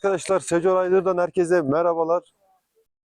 Arkadaşlar Seco Rider'dan herkese merhabalar.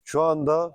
Şu anda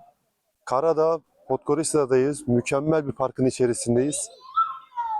Karadağ, Podgorica'dayız. Mükemmel bir parkın içerisindeyiz.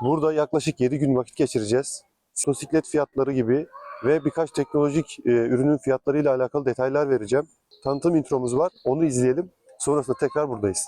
Burada yaklaşık 7 gün vakit geçireceğiz. Motosiklet fiyatları gibi ve birkaç teknolojik e, ürünün fiyatlarıyla alakalı detaylar vereceğim. Tanıtım intromuz var. Onu izleyelim. Sonrasında tekrar buradayız.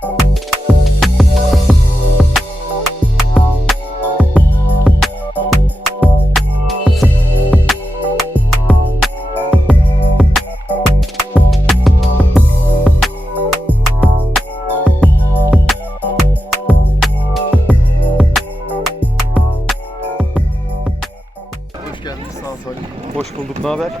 Hoş bulduk. Ne haber?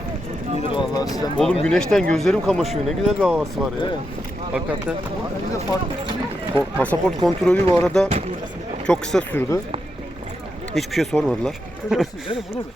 İyidir vallahi sizden de Oğlum haber. güneşten gözlerim kamaşıyor. Ne güzel bir havası var ya. Hakikaten. Ko- Pasaport kontrolü bu arada çok kısa sürdü. Hiçbir şey sormadılar. Benim oğlum.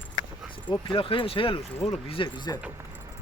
O plakaya şey alıyorsun oğlum bize bize.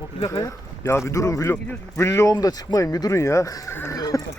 O plakaya Ya bir durun vlog, vlog'umda çıkmayın bir durun ya.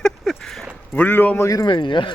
Vlog'uma girmeyin ya.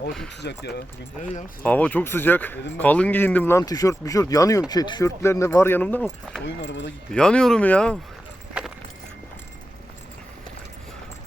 Hava çok sıcak ya bugün. ne ya? Hava çok sıcak. Ben Kalın giyindim lan tişört tişört. Yanıyorum şey tişörtlerin de var yanımda ama. oyun arabada gittim. Yanıyorum ya.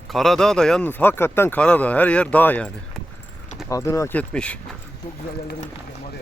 Karadağ da yalnız hakikaten Karadağ. Her yer dağ yani. Adını hak etmiş. Çok güzel yerlere gittim var ya.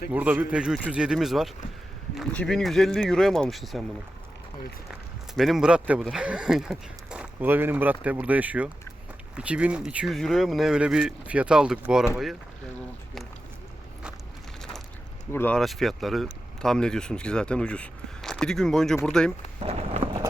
Çek Burada bir. Peugeot 307'miz var. 2150 euroya mı almıştın sen bunu? Evet. Benim Bratte bu da. bu da benim Bratte. Burada yaşıyor. 2200 euroya mı ne öyle bir fiyata aldık bu arabayı. Burada araç fiyatları tahmin ediyorsunuz ki zaten ucuz. 7 gün boyunca buradayım.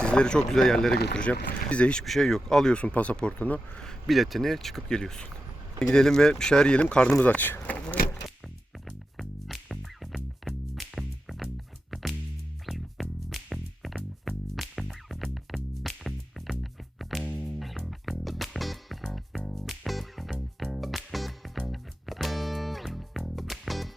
Sizleri çok güzel yerlere götüreceğim. Bize hiçbir şey yok. Alıyorsun pasaportunu, biletini, çıkıp geliyorsun. Gidelim ve bir şeyler yiyelim, karnımız aç.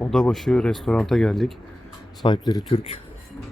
Odabaşı restoranta geldik. Sahipleri Türk.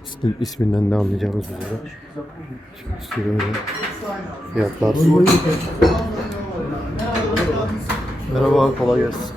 İsmi- isminden de anlayacağınız üzere. Şöyle fiyatlar. Merhaba, kolay gelsin.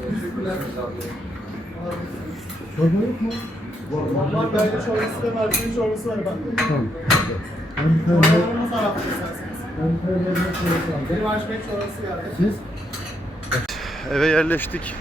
Eve yerleştik.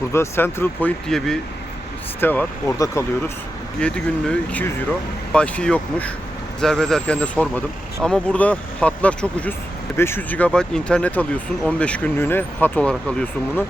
Burada Central Point diye bir site var. Orada kalıyoruz. 7 günlüğü 200 euro. Wi-Fi yokmuş. Rezerve ederken de sormadım. Ama burada hatlar çok ucuz. 500 GB internet alıyorsun 15 günlüğüne hat olarak alıyorsun bunu.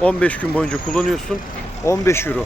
15 gün boyunca kullanıyorsun. 15 euro.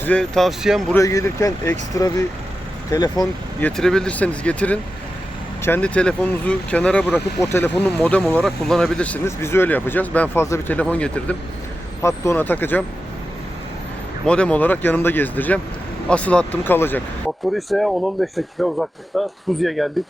Size tavsiyem buraya gelirken ekstra bir telefon getirebilirseniz getirin. Kendi telefonunuzu kenara bırakıp o telefonu modem olarak kullanabilirsiniz. Biz öyle yapacağız. Ben fazla bir telefon getirdim. Hatta ona takacağım. Modem olarak yanımda gezdireceğim. Asıl hattım kalacak. Podgorica'ya 10-15 dakika uzaklıkta Tuzya geldik.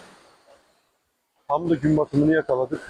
Tam da gün batımını yakaladık.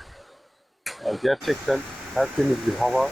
Yani gerçekten tertemiz bir hava,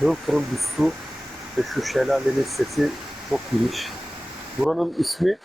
pırıl pırıl bir su ve şu şelalenin sesi çok iyiymiş. Buranın ismi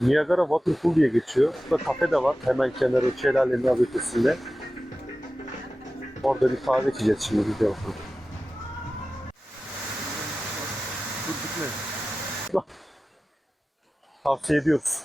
Niagara Waterfall diye geçiyor. Burada kafe de var hemen kenarı şelalenin az ötesinde. Orada bir kahve içeceğiz şimdi bir de oturup. Tavsiye ediyoruz.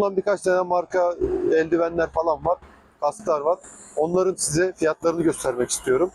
Bulunan birkaç tane marka eldivenler falan var. Kasklar var. Onların size fiyatlarını göstermek istiyorum.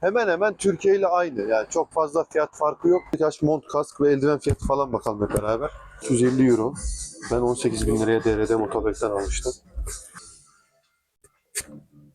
hemen hemen Türkiye ile aynı. Yani çok fazla fiyat farkı yok. Birkaç mont, kask ve eldiven fiyatı falan bakalım hep beraber. 150 euro. Ben 18 bin liraya DRD Motobike'den almıştım.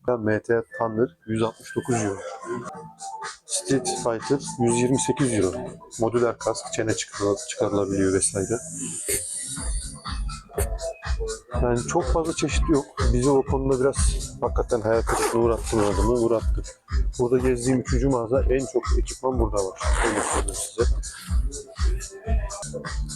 Ben MT Thunder 169 euro. Street Fighter 128 euro. Modüler kask, çene çıkarıl- çıkarılabiliyor vesaire. Yani çok fazla çeşit yok. Bizi o konuda biraz hakikaten hayal kırıklığına uğrattı bu adamı, uğrattı. Burada gezdiğim üçüncü mağaza en çok ekipman burada var. Öyle söyleyeyim size.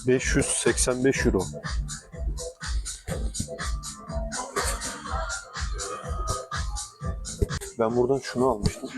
585 euro. Ben buradan şunu almıştım.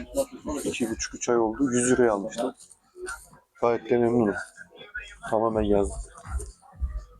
İki buçuk üç ay oldu. 100 liraya almıştım. Gayet de memnunum. Tamamen yazdık.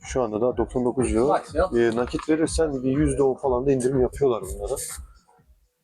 Şu anda da 99 euro. E, nakit verirsen bir %10 falan da indirim yapıyorlar bunlara.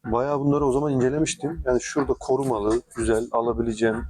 Bayağı bunları o zaman incelemiştim. Yani şurada korumalı, güzel, alabileceğim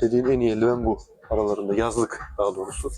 dediğin en iyi eldiven bu aralarında. Yazlık daha doğrusu.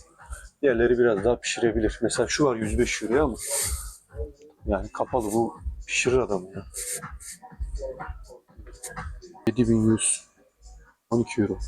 Diğerleri biraz daha pişirebilir. Mesela şu var 105 euro ama yani kapalı bu pişirir adamı ya. 7100 12 euro.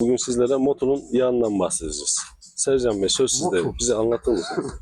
Bugün sizlere motonun yağından bahsedeceğiz. Sercan Bey söz sizde. Bize anlatır mısınız?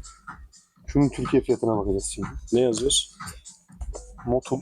Şunun Türkiye fiyatına bakacağız şimdi. ne yazıyor? Motul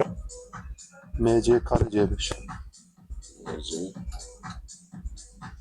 MC kare C5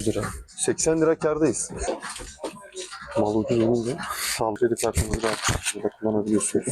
lira. 80 lira kardayız. Mal ucuz olunca sağ kredi kartımızı rahat bir şekilde kullanabiliyorsunuz.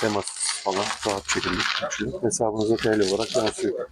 Temas falan rahat şekilde geçiyor. Hesabınıza TL olarak yansıyor.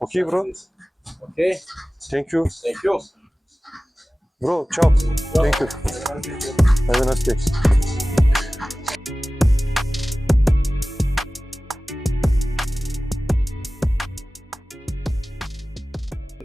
Okay bro. Okay. Thank you. Thank you. Bro, ciao. Thank you. Have a nice day.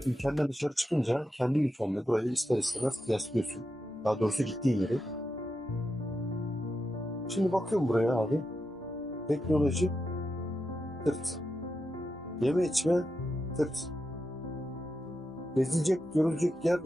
Ülkenden dışarı çıkınca kendi ülkenle burayı ister istemez kıyaslıyorsun. Daha doğrusu gittiğin yeri. Şimdi bakıyorum buraya abi. Teknoloji tırt. Yeme içme tırt. Gezilecek, görülecek yer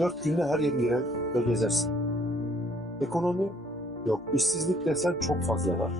Dört günde her yeri girer gezersin. Ekonomi yok. İşsizlik desen çok fazla var.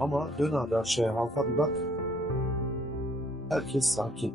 Ama dön abi aşağıya halka bir bak. Herkes sakin.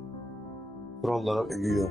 Kurallara uyuyor.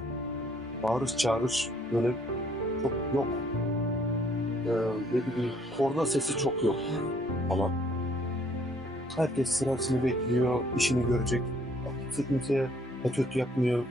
Bağırış çağırış böyle çok yok. Ee, ne bileyim korna sesi çok yok falan. Herkes sırasını bekliyor, işini görecek. Kimse kimseye etüt yapmıyor.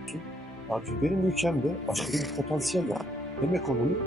Abi benim ülkemde aşırı bir potansiyel var. Hem ekonomik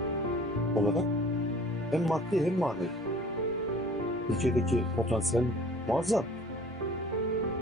olarak hem maddi hem manevi. Ülkedeki potansiyel muazzam.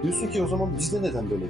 Diyorsun ki o zaman bizde neden böyle?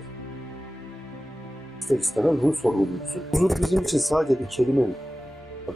İster istemez bunu sorguluyorsun. Huzur bizim için sadece bir kelime mi?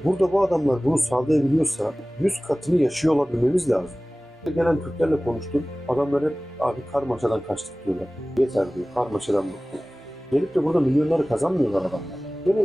Burada bu adamlar bunu sağlayabiliyorsa yüz katını yaşıyor olabilmemiz lazım. Gelen Türklerle konuştum. Adamlar hep abi karmaşadan kaçtık diyorlar. Yeter diyor karmaşadan bıktık. Gelip de burada milyonları kazanmıyorlar adamlar. Gene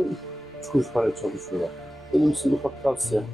üç kuruş para çalışıyorlar. Benim size ufak tavsiyem.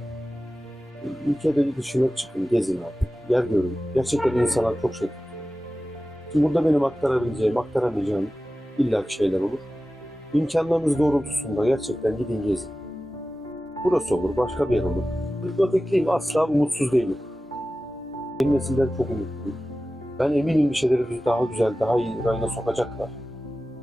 Ülkede dışına çıkın, gezin abi. Yer görün. Gerçekten insanlar çok şey. Şimdi burada benim aktarabileceğim, aktaramayacağım illaki şeyler olur. İmkanlarınız doğrultusunda gerçekten gidin gezin. Burası olur, başka bir yer olur. Bekleyeyim, asla umutsuz değilim. Benim nesilden çok umutluyum. Ben eminim bir şeyleri daha güzel, daha iyi rayına sokacaklar.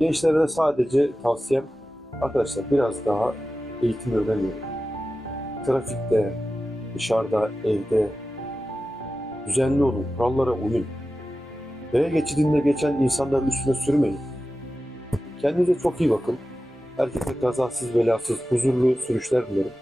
Gençlere de sadece tavsiyem arkadaşlar biraz daha eğitim öğrenin. Trafikte, dışarıda, evde düzenli olun, kurallara uyun. Yaya geçidinde geçen insanların üstüne sürmeyin. Kendinize çok iyi bakın. Herkese kazasız, belasız, huzurlu sürüşler dilerim.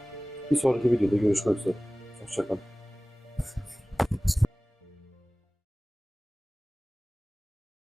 Bir sonraki videoda görüşmek üzere. Hoşçakalın.